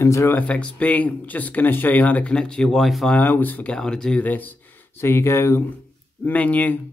M0FXB. Just going to show you how to connect to your Wi-Fi. I always forget how to do this. So you go menu,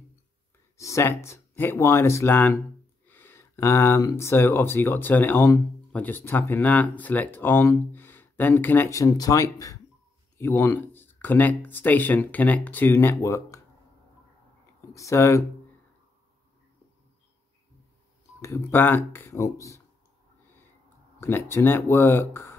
set, hit wireless LAN. Um, so obviously you've got to turn it on by just tapping that, select on. Then connection type, you want connect station, connect to network. So go back, oops, connect to network,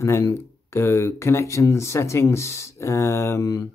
and then go connection settings. Um,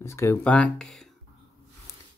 let's go back.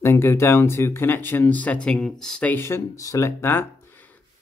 Then go down to connection setting station, select that,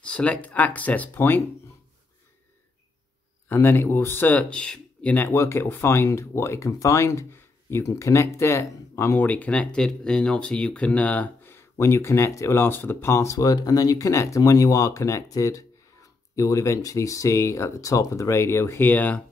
select access point, and then it will search your network. It will find what it can find. You can connect it. I'm already connected. Then obviously you can, uh, when you connect, it will ask for the password and then you connect. And when you are connected, you will eventually see at the top of the radio here,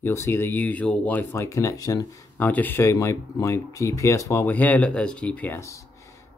you'll see the usual Wi-Fi connection. I'll just show you my, my GPS while we're here. Look, there's GPS.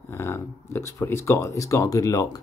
Um, looks pretty, it's got, it's got a good lock.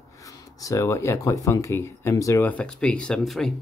So uh, yeah, quite funky. M0FXB 73.